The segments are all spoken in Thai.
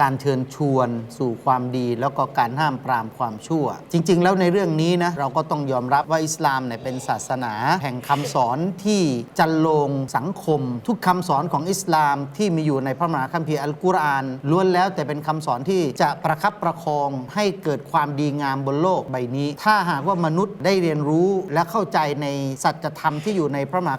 การเชิญชวนสู่ความดี แล้วก็การห้ามปรามความชั่ว จริง ๆ แล้วในเรื่องนี้นะเราก็ต้องยอมรับว่าอิสลามเนี่ยเป็นศาสนา แห่งคำสอนที่จันลงสังคม ทุกคำสอนของอิสลามที่มีอยู่ในพระมหาคัมภีร์อัลกุรอานล้วนแล้วแต่เป็นคำสอนที่จะประคับประคองให้เกิดความดีงามบนโลกใบนี้ ถ้าหากว่ามนุษย์ได้เรียนรู้และเข้าใจในสัจธรรมที่อยู่ในพระมหา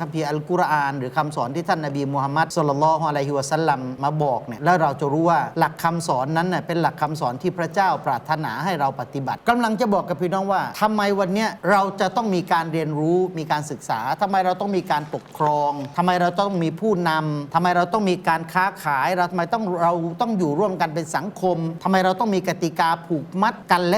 คัมภีร์อัลกุรอาน หรือคำสอนที่ท่านนบีมูฮัมมัดสุลลัลฮุอะลัยฮิวะสัลลัมมาบอกเนี่ยแล้วเราจะรู้ว่าหลักคำสอนนั้นเน่ยเป็นหลักคำสอนที่พระเจ้าปรารถนาให้เราปฏิบัติกำลังจะบอกกับพี่น้องว่าทำไมวันนี้เราจะต้องมีการเรียนรู้มีการศึกษาทำไมเราต้องมีการปกครองทำไมเราต้องมีผู้นำทำไมเราต้องมีการค้าขายเราทำไมต้องเราต้องอยู่ร่วมกันเป็นสังคมทำไมเราต้องมีกติกาผูกมัดกันแล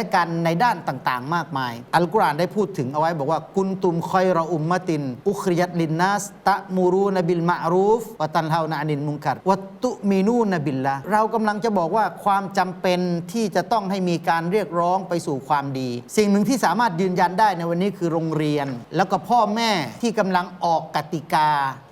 ะกันในด้านต่างๆ มากมาย อัลกุรอานได้พูดถึงเอาไว้บอกว่ากุนตุมคอยรออุมมะติน อุคริยัตลินนัสตะมูรูนบิลมะรูฟวะตันฮาวนะอานินมุงกัรวัตตุมีนูนบิลละเรากำลังจะบอกว่าความจำเป็นที่จะต้องให้มีการเรียกร้องไปสู่ความดี สิ่งหนึ่งที่สามารถยืนยันได้ในวันนี้คือโรงเรียน แล้วก็พ่อแม่ที่กำลังออกกติกา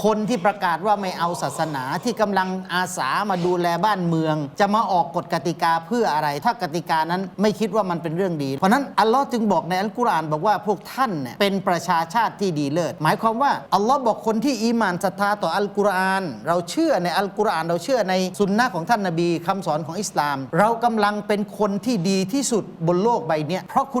คนที่ประกาศว่าไม่เอาศาสนาที่กำลังอาสามาดูแลบ้านเมือง จะมาออกกฎกติกาเพื่ออะไร ถ้ากติกานั้นไม่คิดว่ามันเป็นเรื่องดี เพราะนั้นอัลลอฮ์จึงบอกในอัลกุรอานบอกว่าพวกท่านเนี่ยเป็นประชาชาติที่ดีเลิศหมายความว่าอัลลอฮ์บอกคนที่อีหมานศรัทธาต่ออัลกุรอาน เราเชื่อในอัลกุรอานเราเชื่อในสุนนะของท่านนบีคำสอนของอิสลาม เรากำลังเป็นคนที่ดีที่สุดบนโลกใบนี้เพราะคุ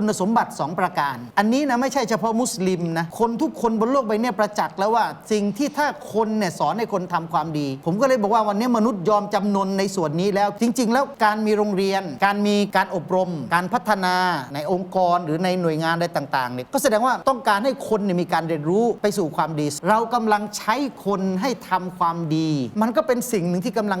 ณสมบัติ 2 ประการ อันนี้นะไม่ใช่เฉพาะมุสลิมนะคนทุกคนบนโลกใบนี้ประจักษ์แล้วว่า สิ่งที่ถ้าคนเนี่ยสอนให้คนทำความดี ผมก็เลยบอกว่าวันนี้มนุษย์ยอมจำนนในส่วนนี้แล้ว จริง ๆ แล้วการมีโรงเรียน การมีการอบรม การพัฒนาในองค์กรหรือในหน่วยงานใดต่างๆเนี่ยก็แสดงว่าต้องการให้คนเนี่ยมีการเรียนรู้ไปสู่ความดี เรากำลังใช้คนให้ทำความดี มันก็เป็นสิ่งหนึ่งที่กำลัง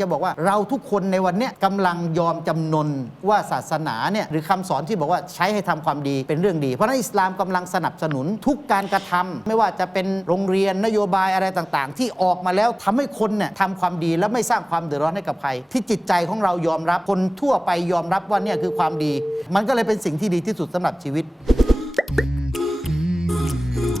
จะบอกว่าเราทุกคนในวันเนี้กำลังยอมจำนนว่าศาสนาเนี่ยหรือคำสอนที่บอกว่าใช้ให้ทำความดีเป็นเรื่องดี เพราะฉะนั้นอิสลามกำลังสนับสนุนทุกการกระทำไม่ว่าจะเป็นโรงเรียนนโยบายอะไรต่างๆ ที่ออกมาแล้วทำให้คนเนี่ยทำความดีและไม่สร้างความเดือดร้อนให้กับใคร ที่จิตใจของเรายอมรับคนทั่วไปยอมรับว่าเนี่ยคือความดี มันก็เลยเป็นสิ่งที่ดีที่สุดสำหรับชีวิต